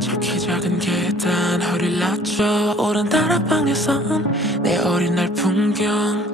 저키 작은 계단 허리를 낮춰 오른 다락방에선 내 어린 날 풍경.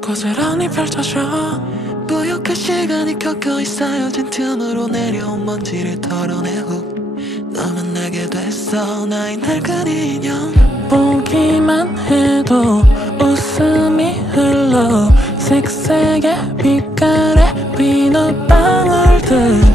고스란히 펼쳐져. 뿌옇게 시간이 켜켜이 쌓여진 틈으로 내려온 먼지를 털어내고 너 만나게 됐어. 나의 낡은 인형. 보기만 해도 웃음이 흘러 색색의 빛깔의 비눗방울들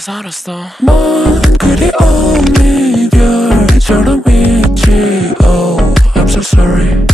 살았어. 먼 그리움이 별처럼 있지 Oh I'm so sorry.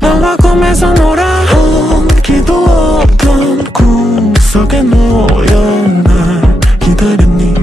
너와 꿈에서 놀아. 온기도 없던 구석에 놓여 날 기다렸니?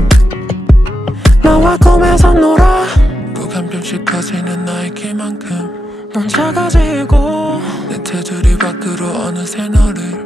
너와 꿈에서 놀아. 무감정씩 커지는 나의 키만큼. 넌 작아지고. 내 테두리 밖으로 어느새 너를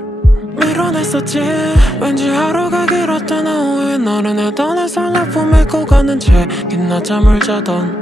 밀어냈었지. 왠지 하루가 길었던 오후에 너를 내 떠날 설레고 메고 가는 채 긴 낮잠을 자던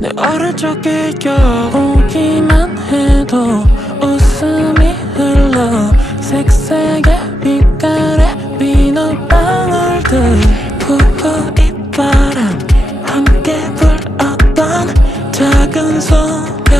내 어릴 적 기억 보기만 해도 웃음이 흘러 색색의 빛깔의 비눗방울들 푸푸 이바람 함께 불었던 작은 소녀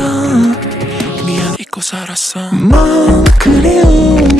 미안 잊고 살았어. 먼 그리움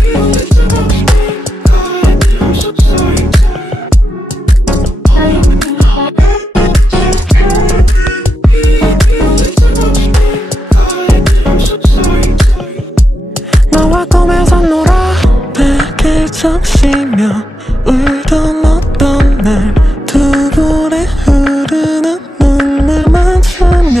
적시며 울던 어떤 날두 분의 흐르는 눈물 맞으며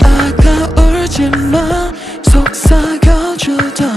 아까 울지마 속삭여주던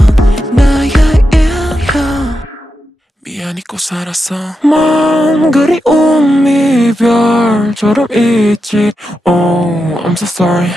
나의 일형. 미안 잊고 살았어. 먼 그리움 이 별처럼 있지. Oh I'm so sorry.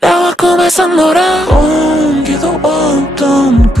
나와 꿈에서 놀아 온기도 없던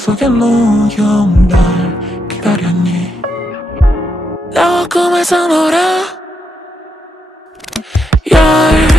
구석에 놓여 날 기다렸니? 나와 꿈에서 놀아?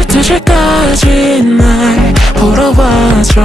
12시까지 날 보러 와줘.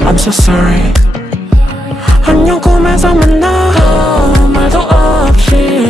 I'm so sorry. 안녕 꿈에서 만나. 아무 말도 없이. 떠